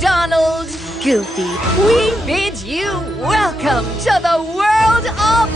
Donald, Goofy, we bid you welcome to the world of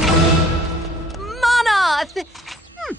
Monoth! Hmm.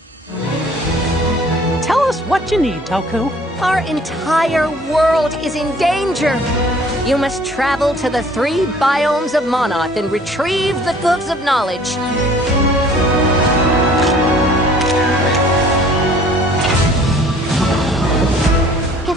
Tell us what you need, Toku. Our entire world is in danger. You must travel to the three biomes of Monoth and retrieve the Hooves of Knowledge.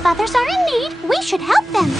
Others are in need, we should help them.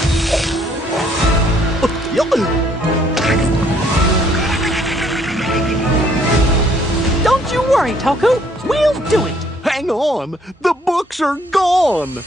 Don't you worry, Toku. We'll do it. Hang on! The books are gone!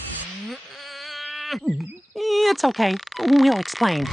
It's okay. We'll explain.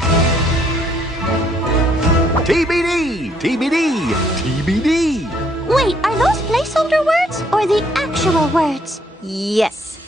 TBD! TBD! TBD! Wait, are those placeholder words or the actual words? Yes.